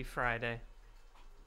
Happy Friday.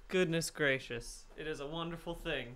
Goodness gracious. It is a wonderful thing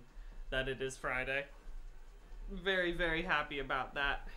that it is Friday. Very, very happy about that.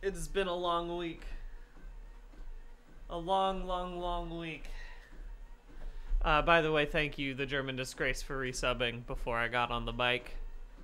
It's been a long week. A long, long, long week. Uh, by the way, thank you, the German Disgrace, for resubbing before I got on the bike.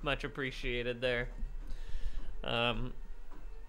Much appreciated there. Um,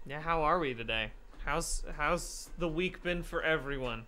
yeah, how are we today? How's how's the week been for everyone?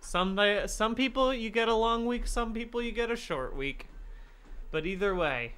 Some day, some people you get a long week, some people you get a short week. But either way,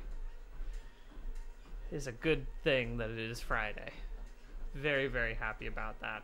is a good thing that it is Friday. Very very happy about that.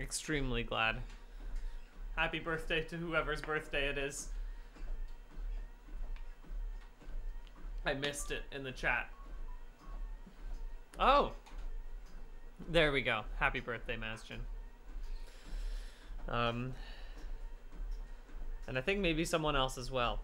Extremely glad. Happy birthday to whoever's birthday it is. I missed it in the chat. Oh, there we go. Happy birthday, Mastion. Um, and I think maybe someone else as well.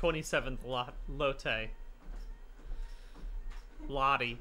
27th Lot Lotte. Lottie.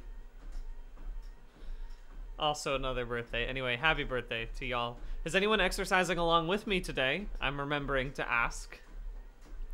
Also another birthday. Anyway, happy birthday to y'all. Is anyone exercising along with me today? I'm remembering to ask.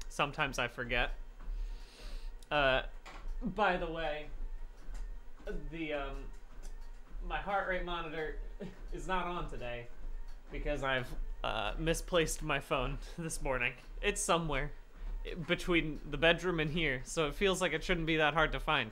Sometimes I forget. Uh, by the way, the um, heart rate monitor is not on today because I've uh, misplaced my phone this morning. It's somewhere between the bedroom and here, so it feels like it shouldn't be that hard to find.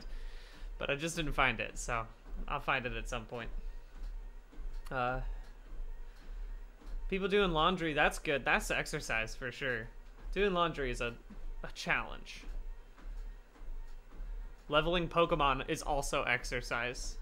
But I just didn't find it, so I'll find it at some point. Uh, people doing laundry, that's good. That's exercise for sure. Doing laundry is a, a challenge. Leveling Pokemon is also exercise.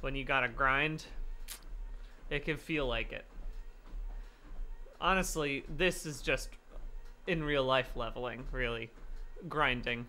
When you gotta grind, it can feel like it. Honestly, this is just in real life leveling, really. Grinding.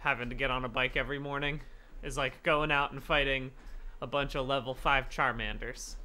Having to get on a bike every morning is like going out and fighting a bunch of level 5 Charmanders.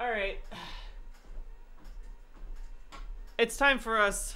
Alright. It's time for us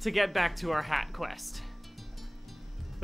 to get back to our hat quest.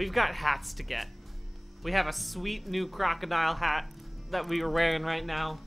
We've got hats to get. We have a sweet new crocodile hat that we are wearing right now.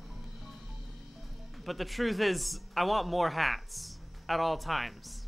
But the truth is, I want more hats at all times.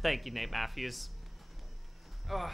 Thank you, Nate Matthews. Oh,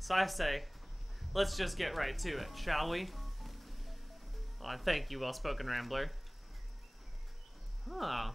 so I say, let's just get right to it, shall we? Well, thank you, well-spoken rambler. Huh. Huh.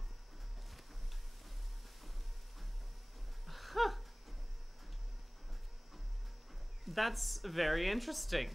That's very interesting.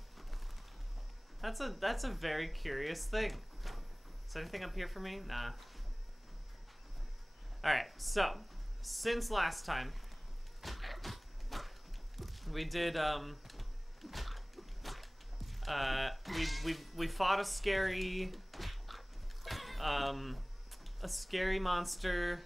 That's a that's a very curious thing. Is anything up here for me? Nah. Alright, so since last time we did um uh we we we fought a scary um a scary monster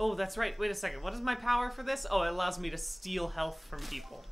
Oh, that's right. Wait a second. What is my power for this? Oh, it allows me to steal health from people.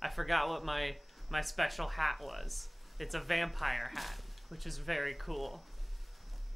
I forgot what my my special hat was. It's a vampire hat, which is very cool.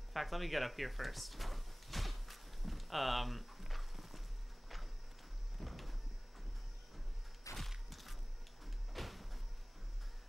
In fact, let me get up here first. Um,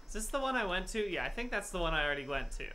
is this the one I went to? Yeah, I think that's the one I already went to.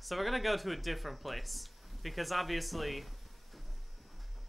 So we're gonna go to a different place because obviously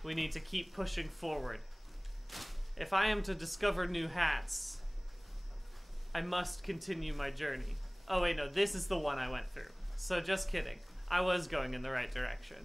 we need to keep pushing forward. If I am to discover new hats, I must continue my journey. Oh wait, no, this is the one I went through. So just kidding. I was going in the right direction.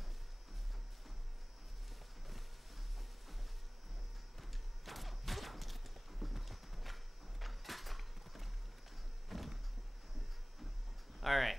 Alright.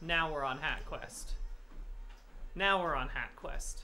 Now we're on Hat Quest. Now we're on Hat Quest.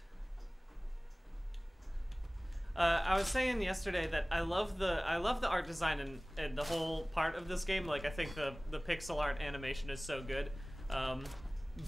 Uh, I was saying yesterday that I love the I love the art design and, and the whole part of this game. Like I think the the pixel art animation is so good, um,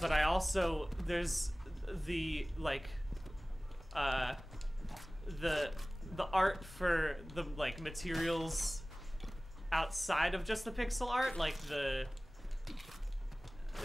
but I also there's the like uh, the the art for the like materials outside of just the pixel art, like the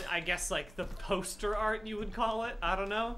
I guess like the poster art you would call it. I don't know,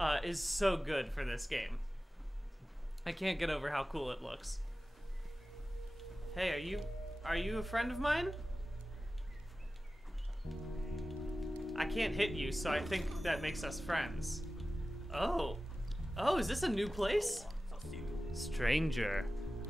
uh, is so good for this game. I can't get over how cool it looks. Hey, are you are you a friend of mine? I can't hit you, so I think that makes us friends. Oh. Oh, is this a new place? Stranger,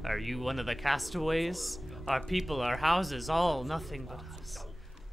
are you one of the castaways? Our people, our houses, all nothing but us.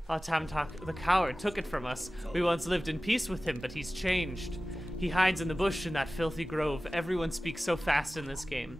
Ah, Tamtak, the coward, took it from us. We once lived in peace with him, but he's changed. He hides in the bush in that filthy grove. Everyone speaks so fast in this game.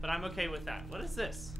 But I'm okay with that. What is this?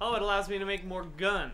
Oh, it allows me to make more gun.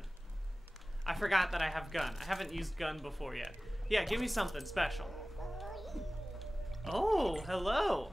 I forgot that I have gun. I haven't used gun before yet. Yeah, give me something special. Oh, hello.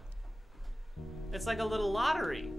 It's like a little lottery.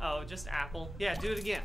Oh, just apple. Yeah, do it again.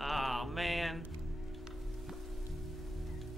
Oh, man.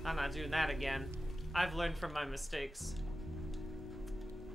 I'm not doing that again. I've learned from my mistakes.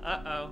Uh-oh.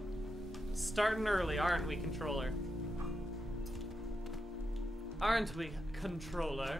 Starting early, aren't we, controller? Aren't we, controller?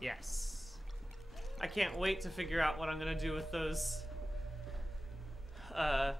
Yes. I can't wait to figure out what I'm gonna do with those uh,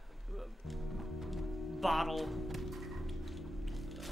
bottle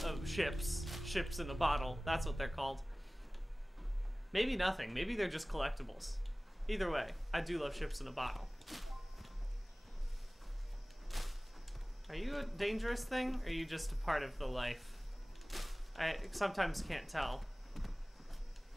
of ships. Ships in a bottle. That's what they're called. Maybe nothing. Maybe they're just collectibles. Either way, I do love ships in a bottle. Are you a dangerous thing, or are you just a part of the life? I sometimes can't tell.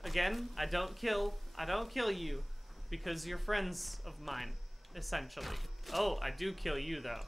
Again, I don't kill. I don't kill you because you're friends of mine, essentially. Oh, I do kill you though.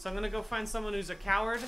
So I'm gonna go find someone who's a coward.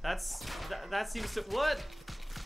That's th that seems to what?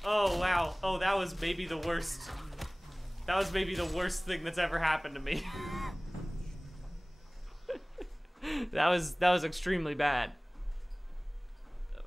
Oh wow. Oh, that was maybe the worst. That was maybe the worst thing that's ever happened to me. that was that was extremely bad.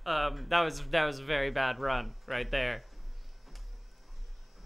Um, that was that was a very bad run right there.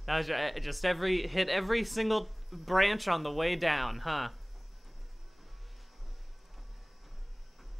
That was uh, just every hit every single branch on the way down, huh?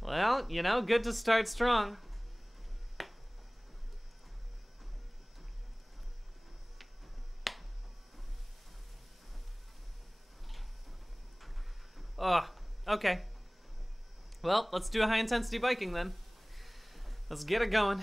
Well, you know, good to start strong. Oh, okay. Well, let's do a high intensity biking then. Let's get it going.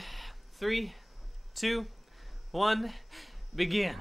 Three, two, one, begin.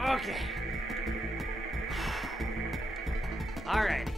Okay. Alrighty.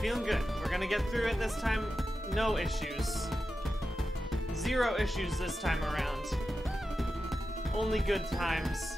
Feeling good. We're gonna get through it this time. No issues. Zero issues this time around. Only good times.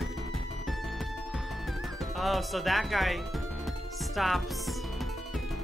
Oh, so that guy stops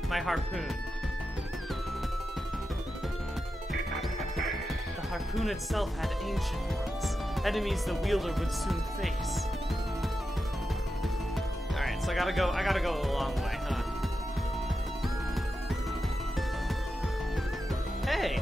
my harpoon. The harpoon itself had ancient ones. Enemies the wielder would soon face. Alright, so I gotta go I gotta go a long way, Hey!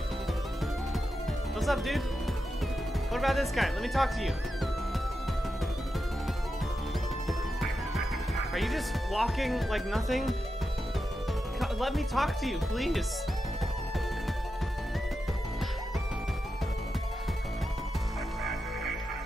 What's up, dude? What about this guy? Let me talk to you. Are you just walking like nothing? Let me talk to you, please.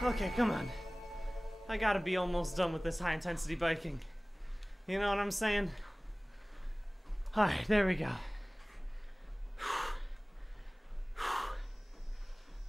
Okay, come on. I gotta be almost done with this high intensity biking. You know what I'm saying? Alright, there we go.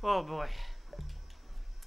Oh boy.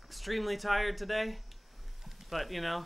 Extremely tired today, but you know,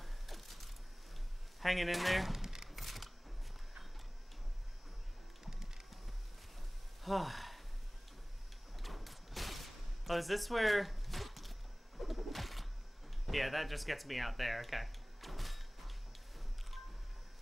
hanging in there. oh, is this where... Yeah, that just gets me out there, okay.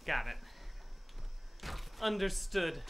Got it. Understood.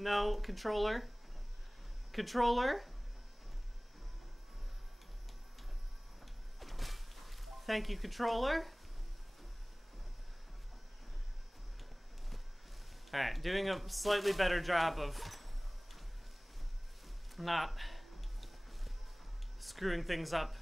No, controller. Controller. Thank you, controller. Alright, doing a slightly better job of not screwing things up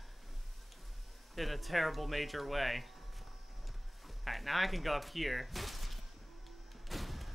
in a terrible major way. Alright, now I can go up here.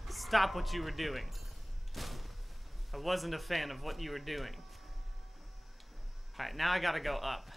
Stop what you were doing. I wasn't a fan of what you were doing. Alright, now I gotta go up.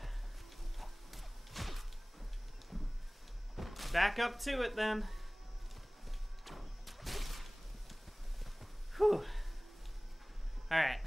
Back up to it then. Whew. Alright.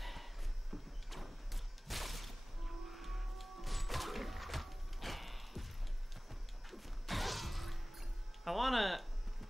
I wanna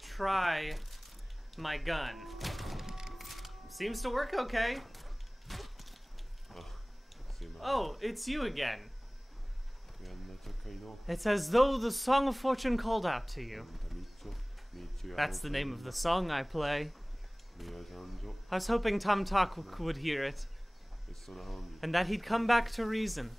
try my gun. Seems to work okay. Marrant. Oh, it's you again. It's as though the Song of Fortune called out to you. That's the name of the song I play. I was hoping Tom Talk would hear it, and that he'd come back to reason.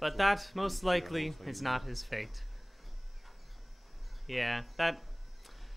But that, most likely, is not his fate. Yeah, that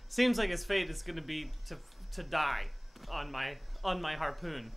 seems like his fate is gonna be to to die on my on my harpoon.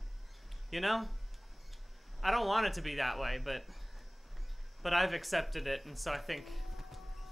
You know? I don't want it to be that way, but but I've accepted it, and so I think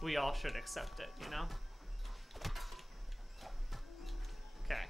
we all should accept it, you know? Okay.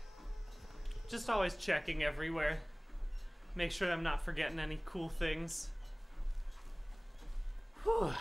Just always checking everywhere. Make sure I'm not forgetting any cool things. Whew.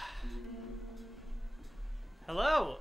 Hello.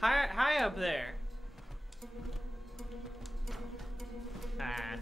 Hi, hi up there. Ah.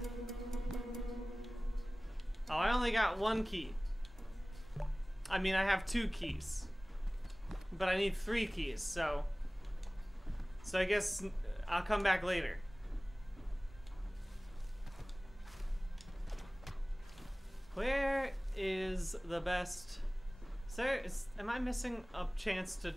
Oh, I only got one key. I mean, I have two keys, but I need three keys. So, so I guess I'll come back later. Where is the best? Sir? Is am I missing a chance to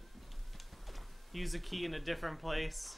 use a key in a different place?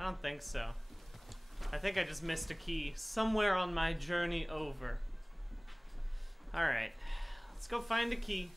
I don't think so. I think I just missed a key somewhere on my journey over. Alright, let's go find a key.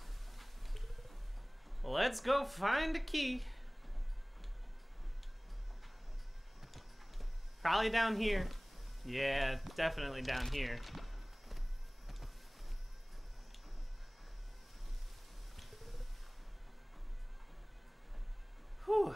Let's go find a key. Probably down here. Yeah, definitely down here. Whew.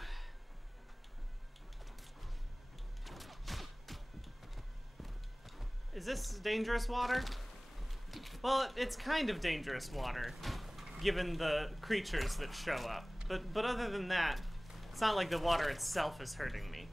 Is this dangerous water? Well, it's kind of dangerous water, given the creatures that show up. But but other than that, it's not like the water itself is hurting me.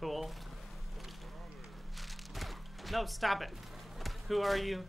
Cool. No, stop it. Who are you?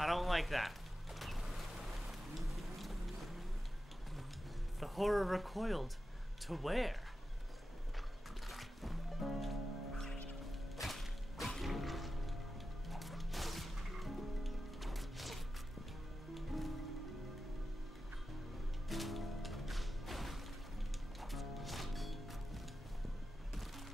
I don't like that. The horror recoiled. To where?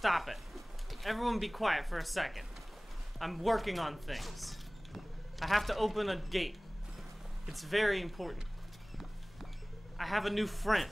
Stop it. Everyone be quiet for a second. I'm working on things. I have to open a gate. It's very important. I have a new friend.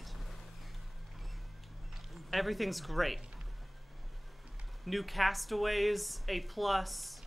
Everything's great. New castaways, A plus.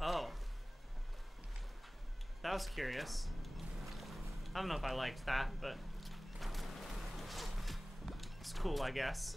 Oh. That was curious. I don't know if I liked that, but it's cool, I guess.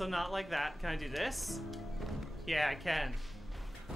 Also not like that. Can I do this? Yeah, I can.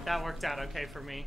That worked out okay for me.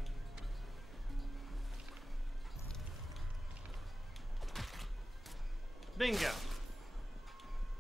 Bingo.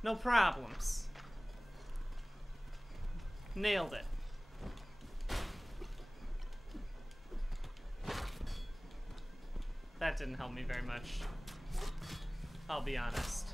No problems. Nailed it. That didn't help me very much. I'll be honest.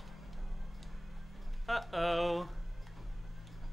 Uh-oh.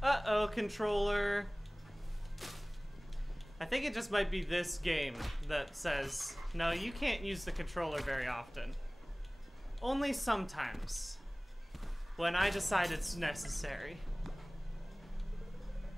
Uh-oh, controller. I think it just might be this game that says, no, you can't use the controller very often. Only sometimes. When I decide it's necessary.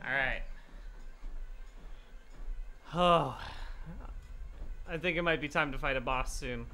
Alright. Oh. I think it might be time to fight a boss soon.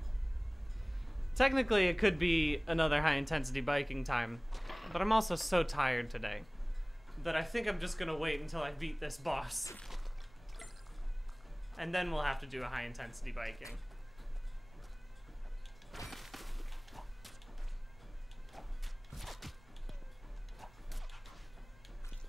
Technically, it could be another high intensity biking time, but I'm also so tired today that I think I'm just gonna wait until I beat this boss. And then we'll have to do a high intensity biking.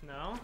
No?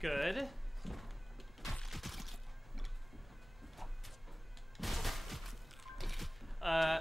Good. Uh,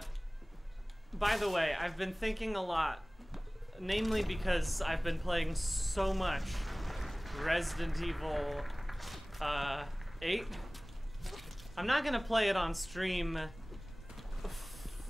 by the way, I've been thinking a lot, namely because I've been playing so much Resident Evil uh, 8. I'm not gonna play it on stream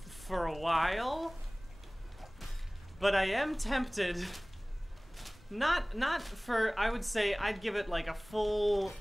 for a while, but I am tempted. Not not for I would say I'd give it like a full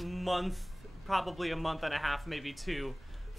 month, probably a month and a half, maybe two,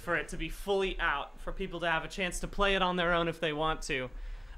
for it to be fully out, for people to have a chance to play it on their own if they want to.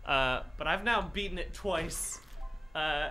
Uh, but I've now beaten it twice. Uh,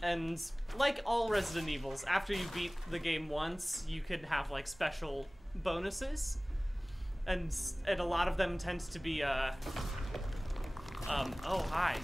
and like all Resident Evils, after you beat the game once, you can have like special bonuses. And, and a lot of them tends to be, uh, um, oh, hi.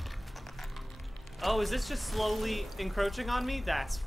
Oh, is this just slowly encroaching on me? That's,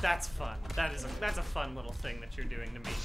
that's fun. That is a, that's a fun little thing that you're doing to me.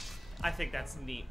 I think that's neat.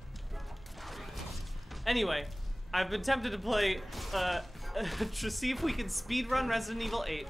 Anyway, I've been tempted to play, uh, to see if we can speedrun Resident Evil 8.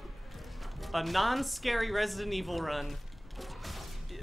A non-scary Resident Evil run.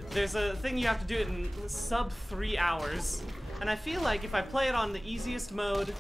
There's a thing you have to do it in sub three hours. And I feel like if I play it on the easiest mode,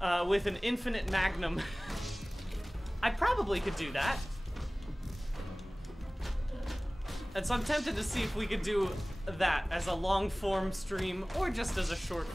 uh, with an infinite magnum, I probably could do that. And so I'm tempted to see if we could do that as a long form stream or just as a short,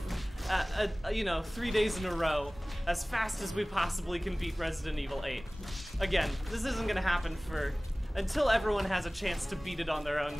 uh, uh, you know, three days in a row, as fast as we possibly can beat Resident Evil 8. Again, this isn't gonna happen for until everyone has a chance to beat it on their own,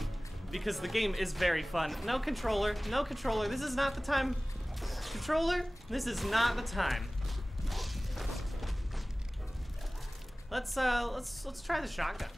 because the game is very fun. No controller, no controller. This is not the time. Controller, this is not the time. Let's uh, let's let's try the shotgun.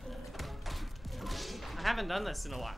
I haven't done this in a while.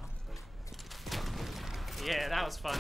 Yeah, that was fun.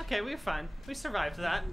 Okay, we are fine. We survived that.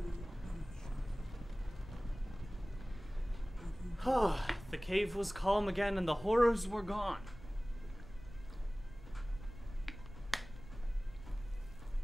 The cave was calm again and the horrors were gone.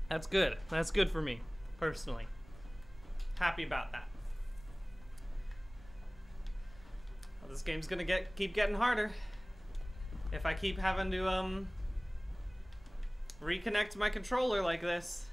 That's good. That's good for me, personally. Happy about that. Well, this game's gonna get keep getting harder. If I keep having to um reconnect my controller like this.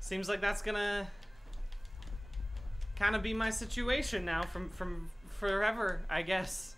Seems like that's gonna kind of be my situation now from from forever, I guess.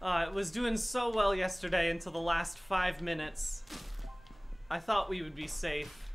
Uh, it was doing so well yesterday until the last five minutes. I thought we would be safe.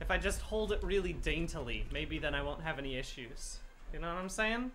If I just hold it really daintily, maybe then I won't have any issues. You know what I'm saying?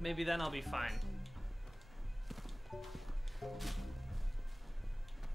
Maybe then I'll be fine.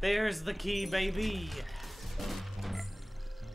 There's the key, baby.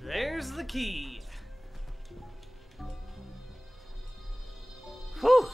There's the key. Whew.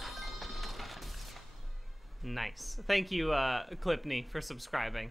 Nice. Thank you, uh, Clipney, for subscribing.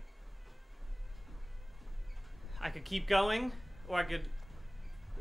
I could keep going, or I could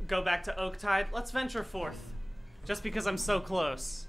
go back to Oaktide. Let's venture forth. Just because I'm so close.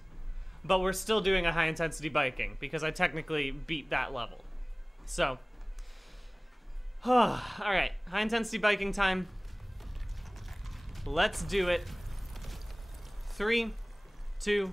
But we're still doing a high intensity biking, because I technically beat that level. So. Alright, high intensity biking time. Let's do it. Three, two,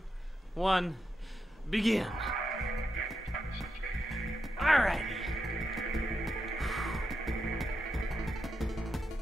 one, begin. Alrighty.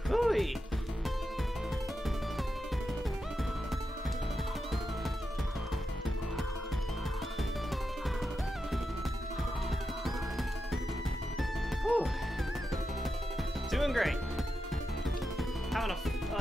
Hooey.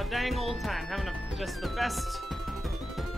Dang old time. Having a, just the best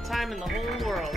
time in the whole world.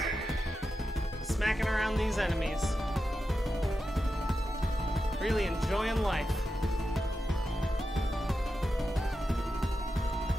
Smacking around these enemies. Really enjoying life.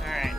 Alright.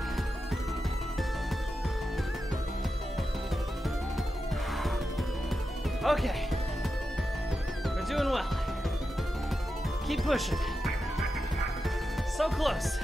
Okay. We're doing well. Keep pushing. So close.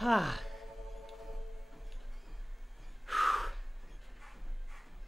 Ah.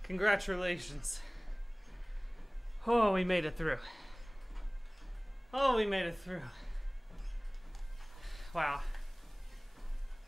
Congratulations. Oh, we made it through. Oh, we made it through. Wow.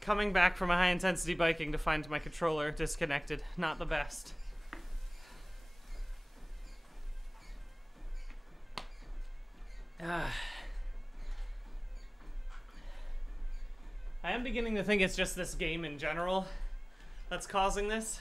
Coming back from a high intensity biking to find my controller disconnected. Not the best. Ah. I am beginning to think it's just this game in general that's causing this.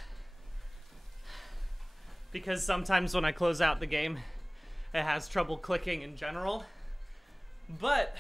Because sometimes when I close out the game, it has trouble clicking in general. But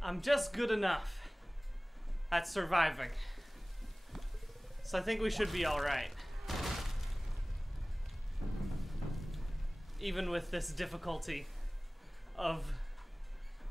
I'm just good enough at surviving. So I think we should be alright. Even with this difficulty of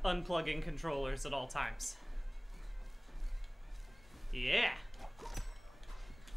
unplugging controllers at all times. Yeah.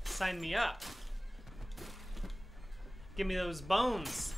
Sign me up. Give me those bones.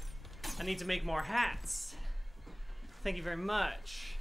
I need to make more hats. Thank you very much.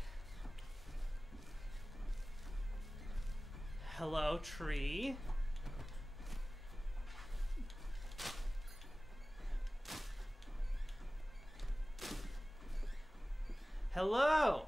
Hello, tree. Hello.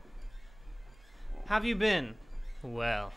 Have you been? Well.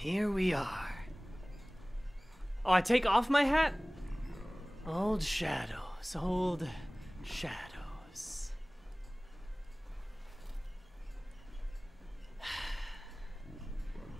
Here we are. Oh, I take off my hat? Old shadows, old shadows.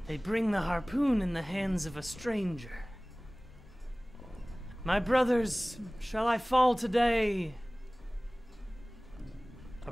They bring the harpoon in the hands of a stranger. My brothers, shall I fall today?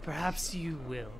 Perhaps you will.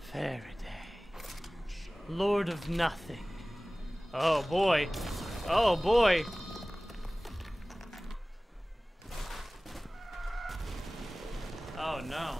Faraday, Lord of Nothing. Oh boy. Oh boy. Oh no.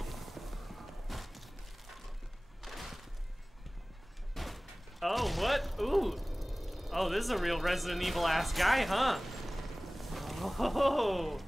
Oh, what? Ooh. Oh, this is a real Resident Evil ass guy, huh? Oh.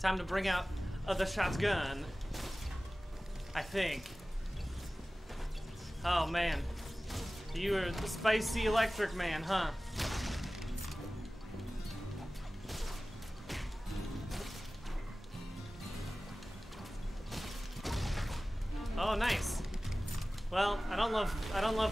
Time to bring out uh, the shotgun. I think. Oh man. You are the spicy electric man, huh?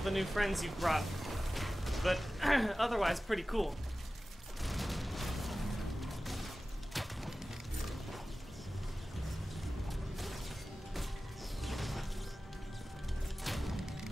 The new friends you've brought, but otherwise pretty cool.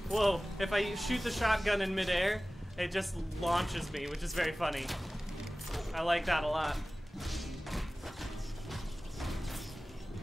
Whoa, if I shoot the shotgun in midair, it just launches me, which is very funny. I like that a lot.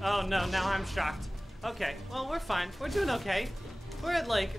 Oh no, now I'm shocked. Okay, well, we're fine. We're doing okay. We're at like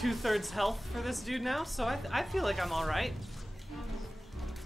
two-thirds health for this dude now, so I, I feel like I'm alright.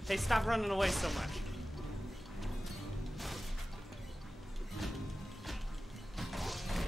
Hey, stop running away so much.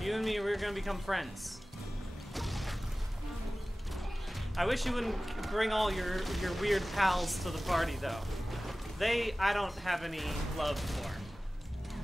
You and me, we're gonna become friends. I wish you wouldn't bring all your, your weird pals to the party, though. They, I don't have any love for.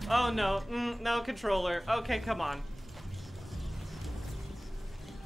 Oh no, mm, no controller. Okay, come on.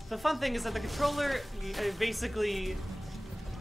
The fun thing is that the controller uh, basically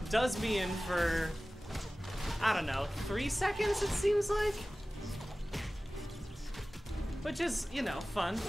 does me in for, I don't know, three seconds it seems like? Which is, you know, fun.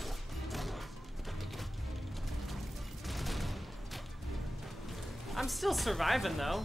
I'm still surviving though.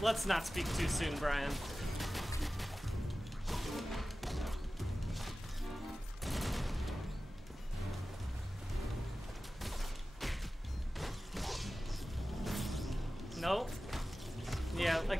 Let's not speak too soon, Brian.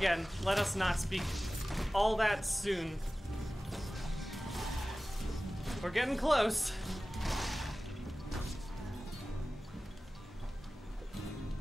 Again, let us not speak all that soon. We're getting close.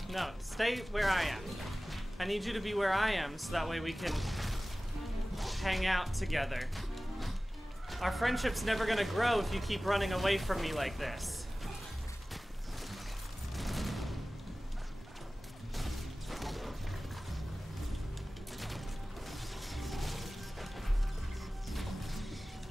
No, stay where I am. I need you to be where I am so that way we can hang out together. Our friendship's never gonna grow if you keep running away from me like this.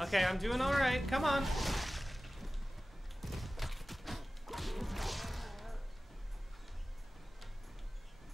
Okay, I'm doing alright. Come on.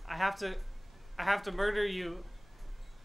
I have to I have to murder you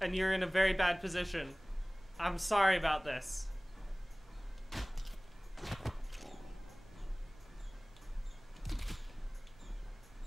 and you're in a very bad position. I'm sorry about this.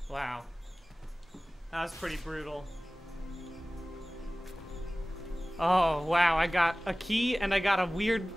Wow. That was pretty brutal. Oh, wow, I got a key and I got a weird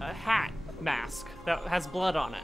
hat mask that has blood on it.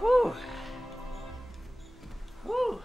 Whew. Whew.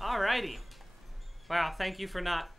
Alrighty. Wow, thank you for not,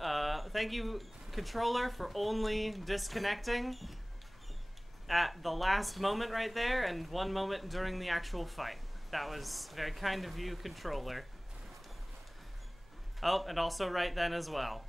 uh, thank you, controller, for only disconnecting at the last moment right there and one moment during the actual fight. That was very kind of you, controller. Oh, and also right then as well.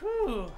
Whew.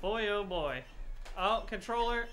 Boy, oh boy. Oh, controller.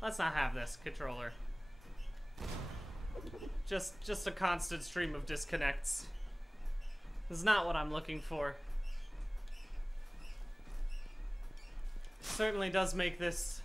Let's not have this, controller. Just, just a constant stream of disconnects. This is not what I'm looking for. Certainly does make this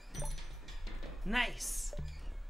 nice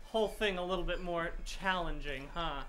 whole thing a little bit more challenging, huh?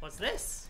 What's this?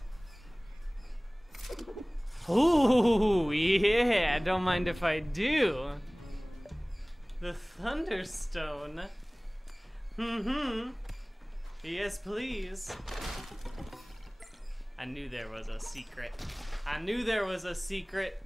Ooh, yeah, don't mind if I do. The Thunderstone. Mm-hmm. Yes, please. I knew there was a secret. I knew there was a secret.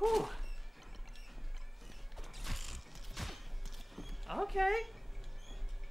Whew. Okay.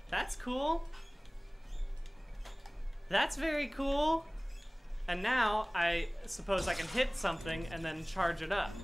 That's cool. That's very cool. And now I suppose I can hit something and then charge it up.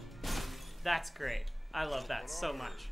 That's great. I love that so much.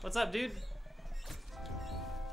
What's up, dude?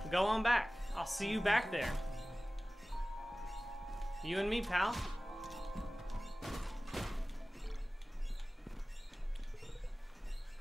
Go on back. I'll see you back there. You and me, pal.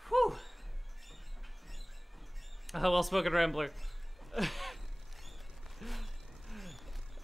Whew. Oh, well spoken, Rambler.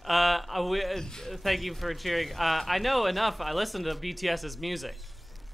uh, we, uh, thank you for cheering. Uh, I know enough. I listen to BTS's music,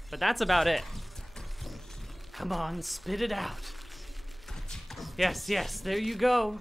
but that's about it. Come on, spit it out. Yes, yes, there you go.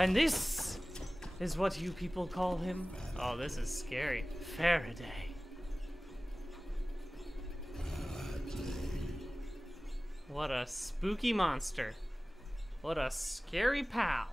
And this is what you people call him? Oh, this is scary. Faraday. What a spooky monster. What a scary pal.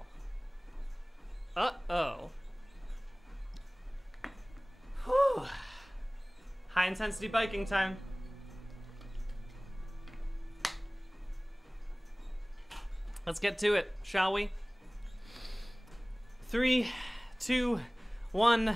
Uh-oh. Whew. High intensity biking time. Let's get to it, shall we? Three, two, one,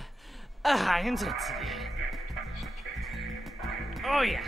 a high intensity. Oh yeah.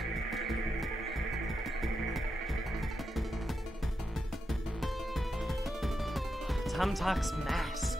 Tumtuk's mask.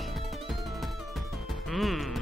Mmm.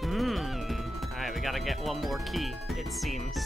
Mmm. Alright, we gotta get one more key, it seems.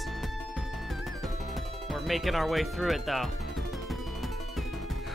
We're making our way through it, though.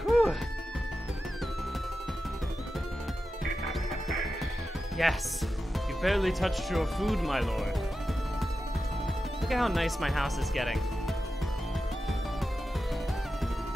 Whew. Yes. You barely touched your food, my lord. Look at how nice my house is getting.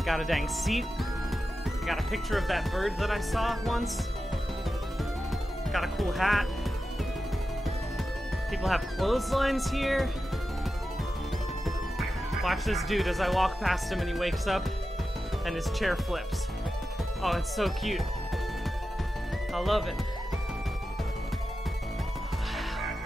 Got a dang seat. Got a picture of that bird that I saw once. Got a cool hat. People have clotheslines here. Watch this dude as I walk past him and he wakes up and his chair flips. Oh, it's so cute. I love it.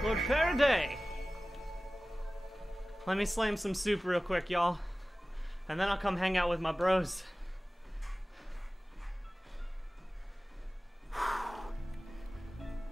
Lord Faraday! Let me slam some soup real quick, y'all. And then I'll come hang out with my bros.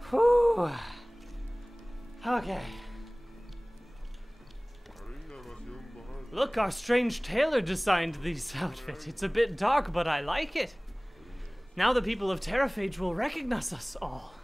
Whew. Okay. Look, our strange tailor designed this outfit. It's a bit dark, but I like it. Now the people of Terraphage will recognize us all.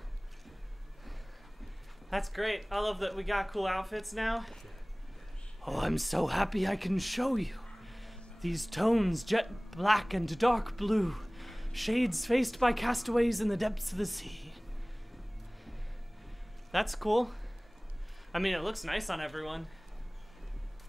That's great. I love that we got cool outfits now. Oh, I'm so happy I can show you. These tones, jet black and dark blue, shades faced by castaways in the depths of the sea. That's cool. I mean, it looks nice on everyone.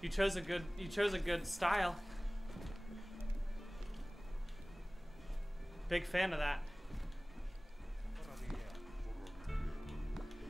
You chose a good you chose a good style. Big fan of that.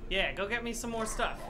Yeah, go get me some more stuff.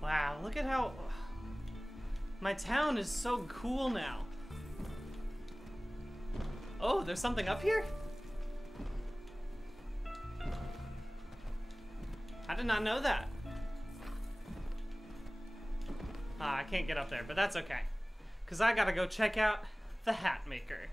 Wow, look at how my town is so cool now. Oh, there's something up here? I did not know that. Ah, I can't get up there, but that's okay. Because I gotta go check out the hat maker.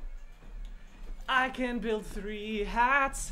I can build three hats.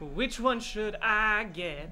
Which one should I get?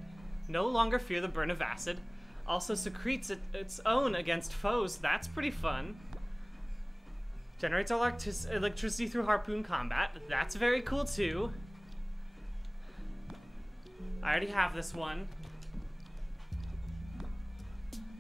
No longer fear the burn of acid. Also secretes it, its own against foes. That's pretty fun. Generates electric electricity through harpoon combat. That's very cool too. I already have this one.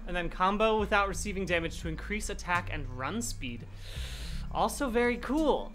And then combo without receiving damage to increase attack and run speed. Also very cool.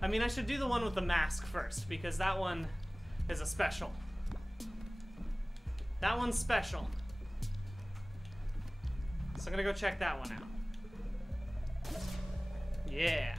I mean, I should do the one with the mask first, because that one is a special. That one's special. So I'm gonna go check that one out. Yeah.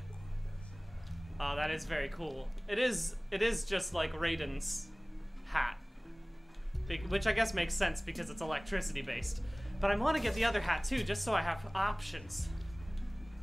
Oh, that is very cool. It is, it is just like Raiden's hat. Which I guess makes sense because it's electricity based. But I want to get the other hat too, just so I have options.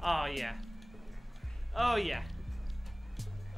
Oh yeah. Oh yeah.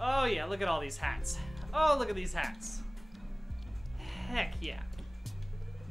Oh yeah, look at all these hats. Oh, look at these hats. Heck yeah.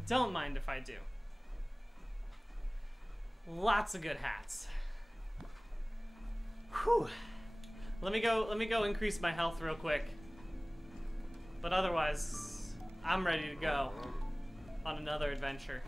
Don't mind if I do. Lots of good hats. Whew. Let me go, let me go increase my health real quick. But otherwise, I'm ready to go on another adventure.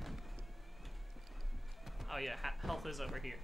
Oh yeah, health is over here.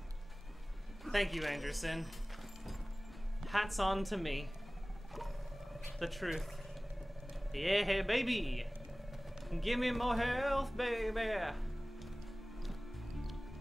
Thank you, Anderson. Hats on to me. The truth. Yeah, baby. Give me more health, baby.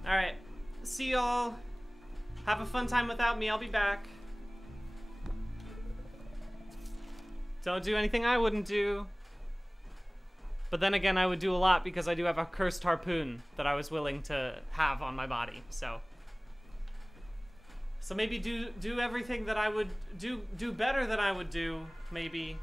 Alright. See y'all. Have a fun time without me. I'll be back. Don't do anything I wouldn't do. But then again, I would do a lot because I do have a cursed harpoon that I was willing to have on my body, so. So maybe do do everything that I would do do better than I would do, maybe.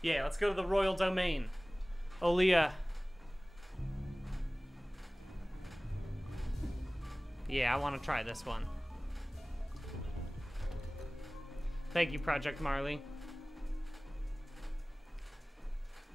Yeah, let's go to the royal domain. Olija. Yeah, I want to try this one. Thank you, Project Marley.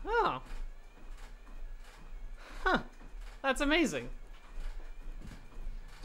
Oh. Huh. That's amazing.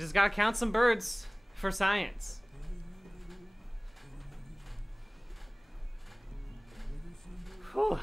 Just gotta count some birds for science. Whew.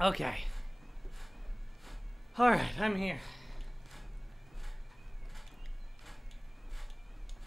Okay. Alright, I'm here.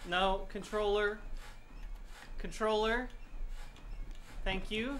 No, controller. Controller. Thank you.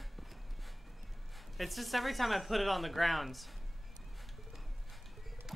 It's just every time I put it on the ground. I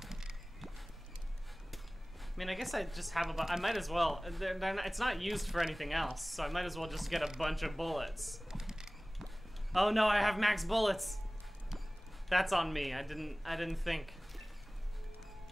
mean, I guess I just have a I might as well. They're, they're not, it's not used for anything else, so I might as well just get a bunch of bullets. Oh no, I have max bullets. That's on me. I didn't. I didn't think.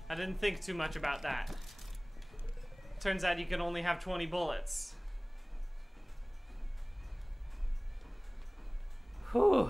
I didn't think too much about that. Turns out you can only have 20 bullets. Whew.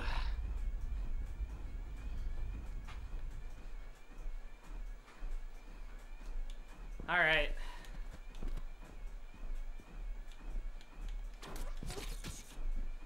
All right.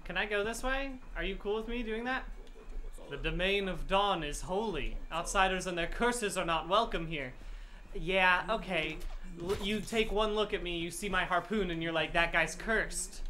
Can I go this way? Are you cool with me doing that? The domain of dawn is holy. Outsiders and their curses are not welcome here. Yeah, okay. L- you take one look at me, you see my harpoon, and you're like, that guy's cursed.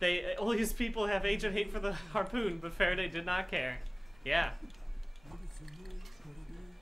They, all these people have ancient hate for the harpoon, but Faraday did not care. Yeah.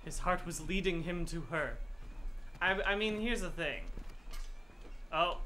His heart was leading him to her. I, I mean, here's the thing. Oh.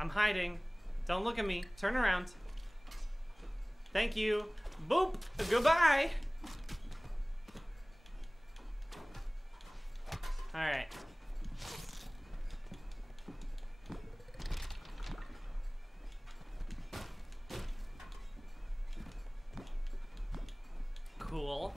I'm hiding. Don't look at me. Turn around. Thank you. Boop. Goodbye. Alright. Cool.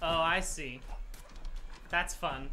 Oh, I see. That's fun.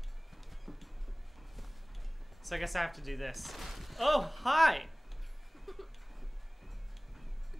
So I guess I have to do this. Oh, hi!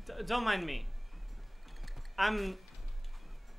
D don't mind me. I'm...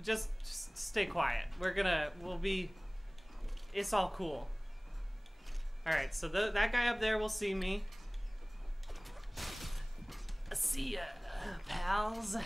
Just, just stay quiet. We're gonna... We'll be... It's all cool. Alright, so the, that guy up there will see me. See ya, pals.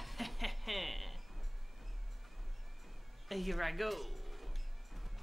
Here I go.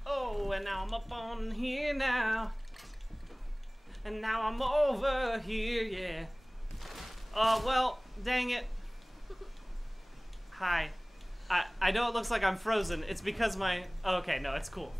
Oh, and now I'm up on here now. And now I'm over here, yeah. Oh, well, dang it. Hi. I, I know it looks like I'm frozen. It's because my... Oh, okay, no, it's cool.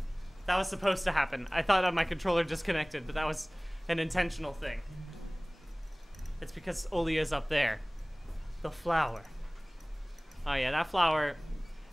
That was supposed to happen. I thought my controller disconnected, but that was an intentional thing. It's because Olija's up there. The flower. Oh yeah, that flower...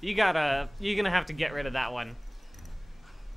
You gotta... You're gonna have to get rid of that one.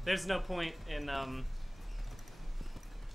There's no point in, um...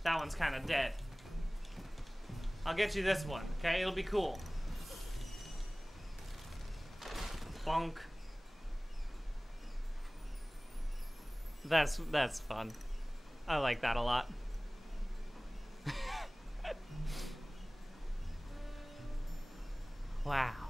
That one's kind of dead. I'll get you this one, okay? It'll be cool. Bonk. That's that's fun. I like that a lot. wow.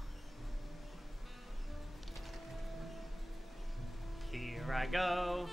Here I go.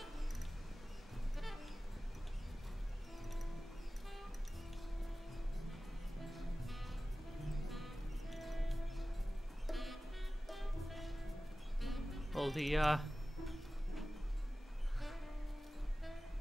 Well, the, uh...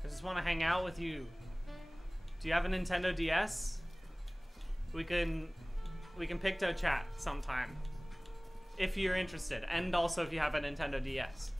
I just want to hang out with you. Do you have a Nintendo DS? We can... We can picto chat sometime. If you're interested. And also if you have a Nintendo DS.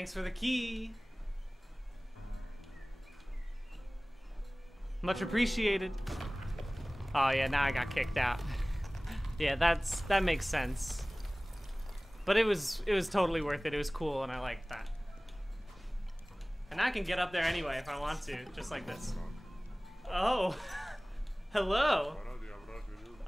Thanks for the key. Much appreciated. Oh yeah, now I got kicked out. yeah, that's that makes sense. But it was it was totally worth it. It was cool and I liked that. And I can get up there anyway if I want to, just like this. Oh. Hello.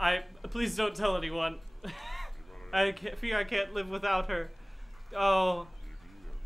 I please don't tell anyone. I fear I can't live without her. Oh,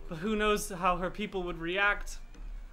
but who knows how her people would react?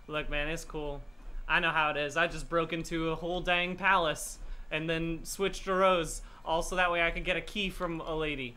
Look, man, it's cool. I know how it is. I just broke into a whole dang palace and then switched to Rose, also that way I could get a key from a lady.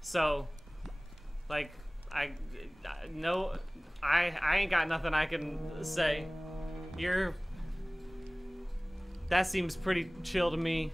So, like, I, no, I, I ain't got nothing I can say. You're, that seems pretty chill to me.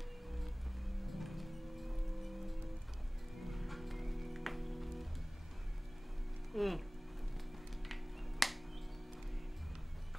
Mm.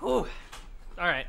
Ooh. All right.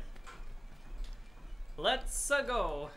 Let's uh, go.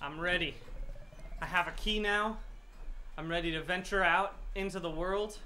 I'm ready. I have a key now. I'm ready to venture out into the world.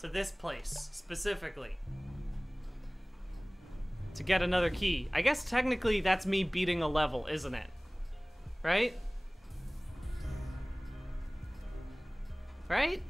To this place, specifically. To get another key. I guess technically that's me beating a level, isn't it? Right? Right?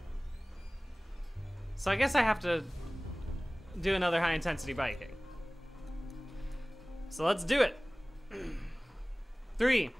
So I guess I have to do another high intensity biking. So let's do it. Three,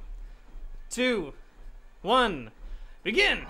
two, one, begin!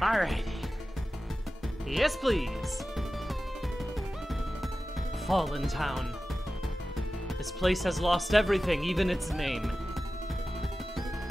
Alrighty. Yes, please. Fallen Town. This place has lost everything, even its name.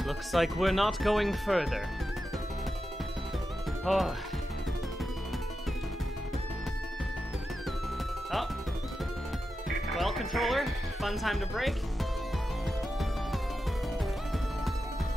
Looks like we're not going further. Oh. Oh. Well, controller, fun time to break.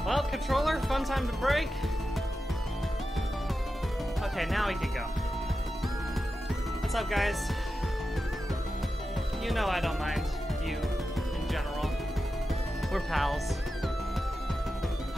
Well, controller, fun time to break. Okay, now we can go. What's up, guys? You know I don't mind you in general. We're pals.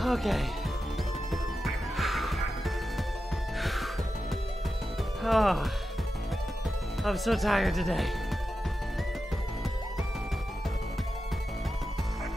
Okay. Oh, I'm so tired today.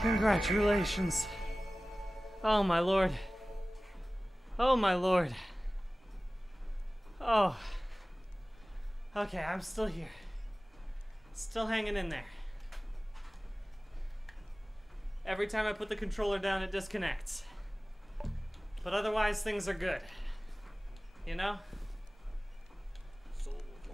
Congratulations. Oh, my lord. Oh, my lord. Oh. Okay, I'm still here. Still hanging in there. Every time I put the controller down, it disconnects. But otherwise, things are good. You know?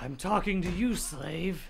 I'm talking to you, slave.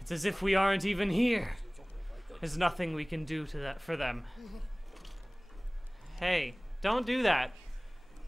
It's as if we aren't even here. There's nothing we can do to that for them. Hey, don't do that.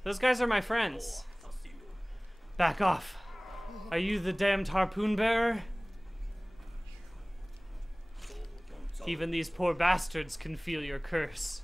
Those guys are my friends. Back off. Are you the damned harpoon bearer? Even these poor bastards can feel your curse.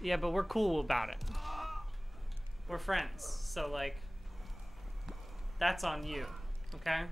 Yeah, but we're cool about it. We're friends, so like, that's on you, okay?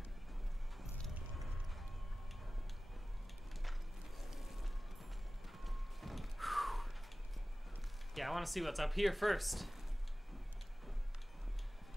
Yeah, I want to see what's up here first.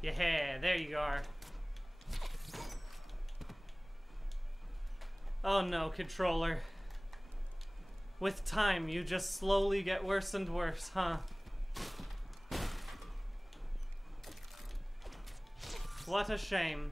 Yeah, there you are. Oh no, controller. With time, you just slowly get worse and worse, huh? What a shame.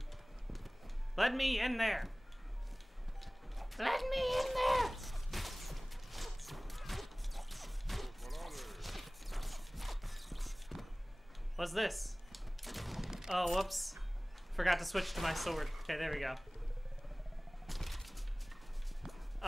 Let me in there. Let me in there. What's this? Oh, whoops. Forgot to switch to my sword. Okay, there we go.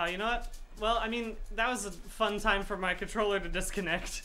Oh, you know what? Well, I mean, that was a fun time for my controller to disconnect.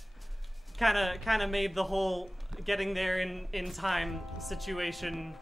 Kind of, kind of made the whole getting there in in time situation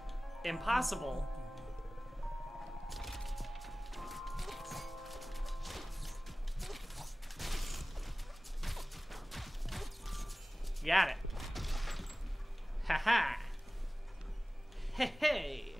impossible. Got it. Haha. Hey hey.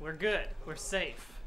We're good. We're safe.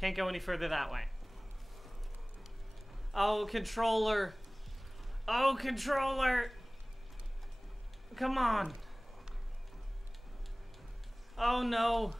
Can't go any further that way. Oh, controller. Oh, controller. Come on. Oh no.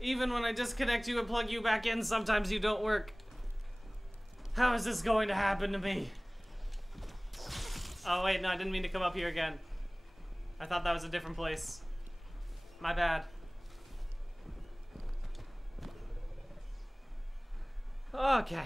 Even when I disconnect you and plug you back in, sometimes you don't work. How is this going to happen to me? Oh wait, no, I didn't mean to come up here again. I thought that was a different place. My bad. Okay.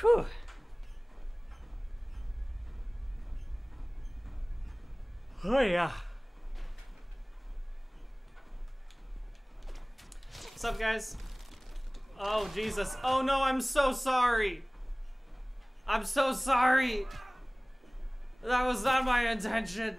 Whew. Oh yeah. What's up, guys? Oh, Jesus. Oh no, I'm so sorry. I'm so sorry. That was not my intention.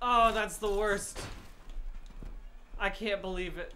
Oh, that's the worst. I can't believe it.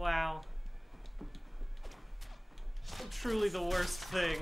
Wow. Truly the worst thing.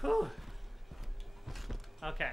Whew. Okay.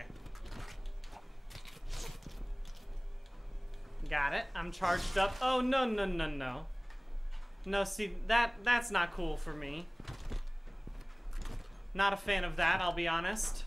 Got it. I'm charged up. Oh, no, no, no, no. No, see, that that's not cool for me. Not a fan of that, I'll be honest.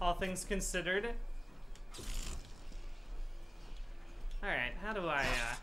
All things considered. Alright, how do I, uh,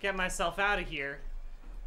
get myself out of here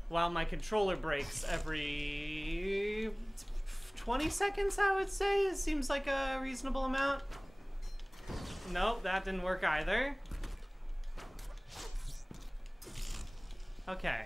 while my controller breaks every 20 seconds, I would say? It seems like a reasonable amount. Nope, that didn't work either. Okay.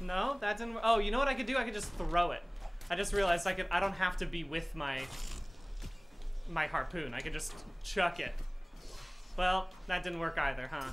No, that didn't. Oh, you know what I could do? I could just throw it. I just realized I could. I don't have to be with my my harpoon. I could just chuck it. Well, that didn't work either, huh?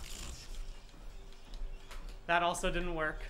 That also didn't work.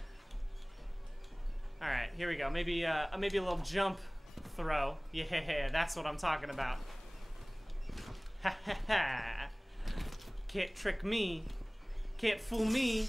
All right, here we go. Maybe uh, maybe a little jump throw. Yeah, that's what I'm talking about. Ha ha ha. Can't trick me. Can't fool me.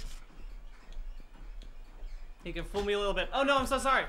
He can fool me a little bit. Oh no, I'm so sorry.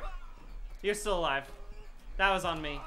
You're still alive. That was on me.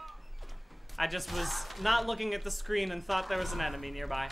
I just was not looking at the screen and thought there was an enemy nearby.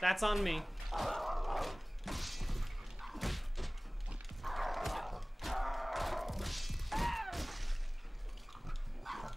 That's on me.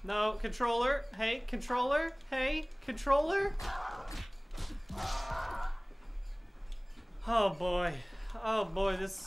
No, controller. Hey, controller. Hey, controller. Oh boy. Oh boy, this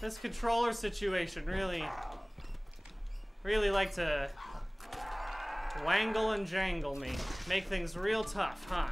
this controller situation really really like to wangle and jangle me. Make things real tough, huh?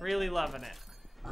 Really loving it.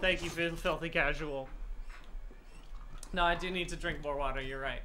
Thank you, Fil- Filthy Casual. No, I do need to drink more water, you're right.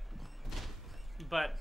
But...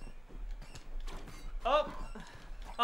Oh!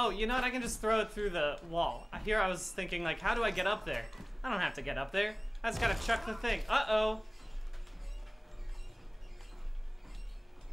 Oh, you know what? I can just throw it through the wall. Here I was thinking, like, how do I get up there? I don't have to get up there. I just gotta chuck the thing. Uh-oh.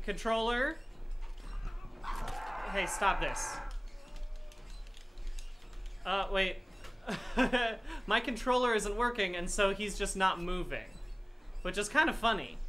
Controller? Hey, stop this. Uh, wait. My controller isn't working, and so he's just not moving. Which is kind of funny.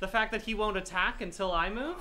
The fact that he won't attack until I move?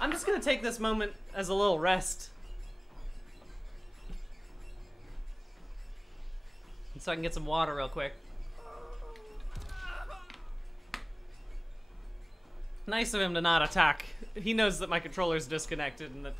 I'm just gonna take this moment as a little rest. So I can get some water real quick. Nice of him to not attack. He knows that my controller's disconnected and that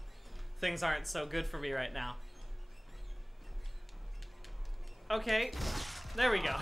things aren't so good for me right now. Okay, there we go.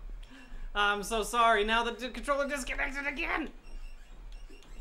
I'm so sorry, now the controller disconnected again!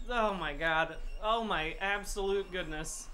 Oh my god. Oh my absolute goodness.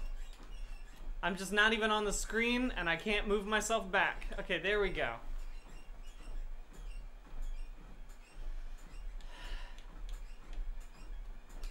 I'm just not even on the screen and I can't move myself back. Okay, there we go.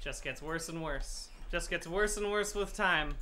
Just gets worse and worse. Just gets worse and worse with time.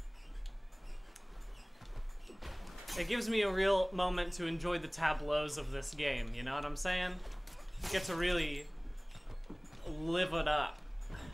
It gives me a real moment to enjoy the tableaus of this game, you know what I'm saying? Get to really live it up.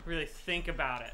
Really think about it.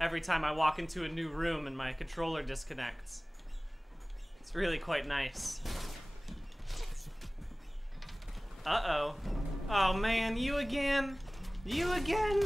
Every time I walk into a new room and my controller disconnects. It's really quite nice. Uh-oh. Oh man, you again? You again?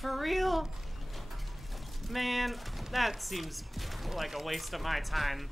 For real? Man, that seems like a waste of my time.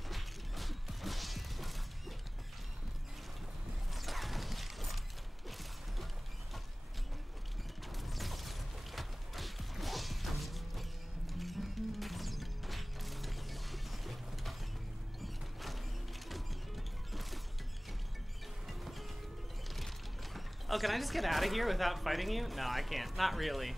Oh, can I just get out of here without fighting you? No, I can't. Not really.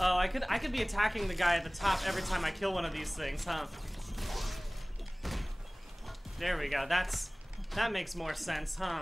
Oh, I could I could be attacking the guy at the top every time I kill one of these things, huh? There we go. That's that makes more sense, huh?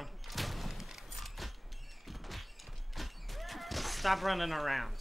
Stop running around.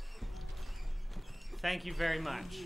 Thank you very much.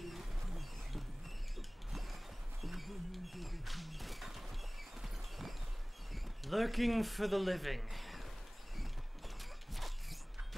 Lurking for the living.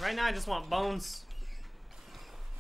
Right now I just want bones.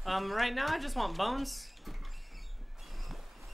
Um, right now, I just want bones.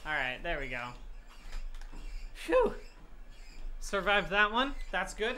Alright, there we go. Phew! Survived that one. That's good.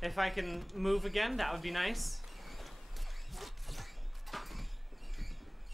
If I can move again, that would be nice.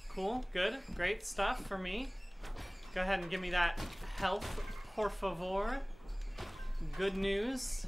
Cool, good, great stuff for me. Go ahead and give me that health, por favor. Good news.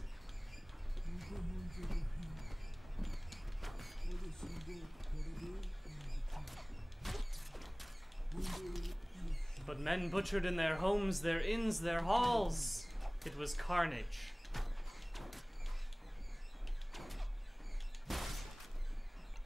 But men butchered in their homes, their inns, their halls. It was carnage.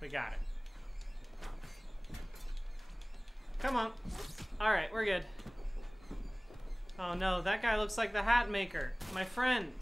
We got it. Come on. Alright, we're good. Oh no, that guy looks like the hat maker. My friend.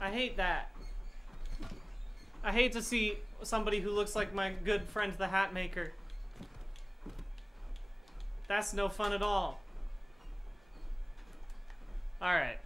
I hate that. I hate to see somebody who looks like my good friend the hat maker. That's no fun at all. Alright.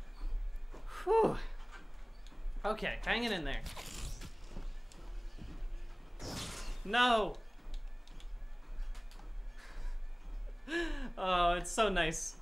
Whew. Okay, hanging in there. No! oh, it's so nice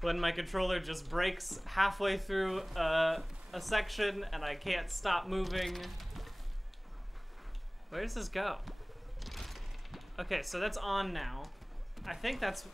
when my controller just breaks halfway through uh, a section and I can't stop moving. Where does this go? Okay, so that's on now. I think that's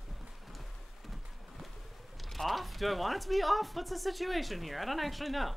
off? Do I want it to be off? What's the situation here? I don't actually know.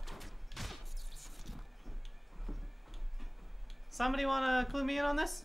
Somebody want to clue me in on this?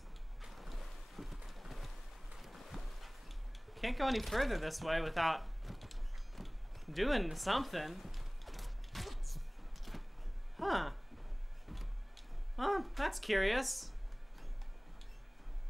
Can't go any further this way without doing something. Huh. Well, that's curious.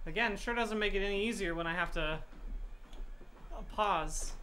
Again, sure doesn't make it any easier when I have to uh, pause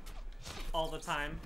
all the time.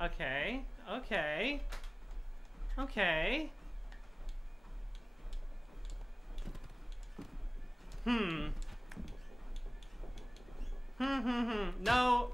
Okay, okay, okay. Hmm. Hmm, hmm, hmm. No,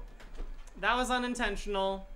that was unintentional.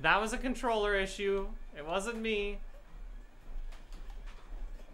That was a controller issue. It wasn't me.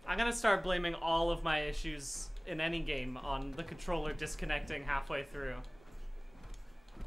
I'm gonna start blaming all of my issues in any game on the controller disconnecting halfway through.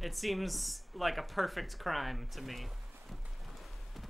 It seems like a perfect crime to me.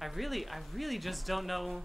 I really, I really just don't know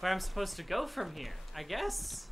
where I'm supposed to go from here. I guess?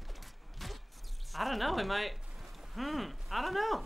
I don't know, am I... Hmm, I don't know.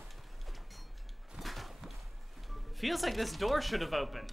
Feels like this door should have opened.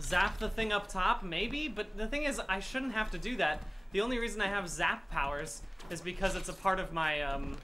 Zap the thing up top, maybe? But the thing is, I shouldn't have to do that. The only reason I have zap powers is because it's a part of my, um,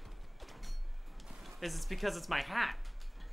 is it's because it's my hat.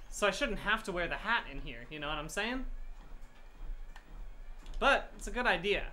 So I shouldn't have to wear the hat in here, you know what I'm saying? But, it's a good idea.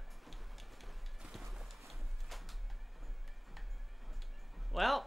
Well,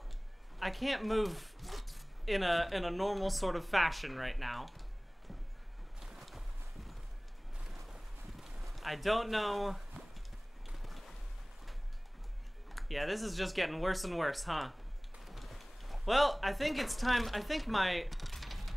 I can't move in a in a normal sort of fashion right now. I don't know. Yeah, this is just getting worse and worse, huh? Well, I think it's time. I think my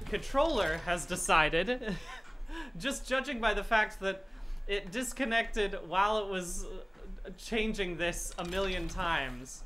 controller has decided, just judging by the fact that it disconnected while it was uh, changing this a million times,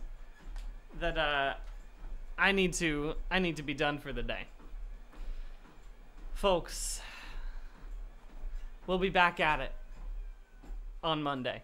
that uh, I need to I need to be done for the day. Folks, we'll be back at it on Monday.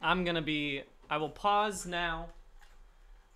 I'm to be I will pause now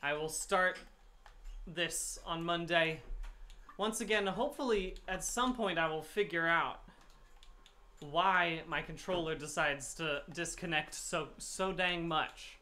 I will start this on Monday. Once again, hopefully at some point I will figure out why my controller decides to disconnect so so dang much.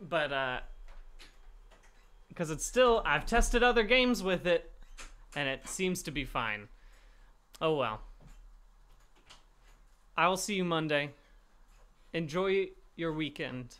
But uh because it's still I've tested other games with it and it seems to be fine. Oh well. I will see you Monday. Enjoy your weekend.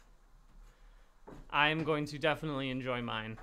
I am going to definitely enjoy mine.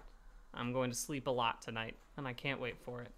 I'm going to sleep a lot tonight, and I can't wait for it.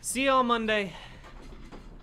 See y'all Monday.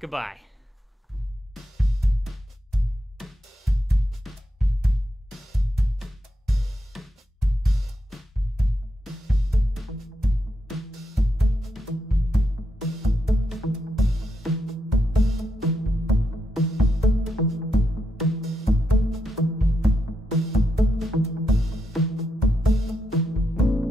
Goodbye.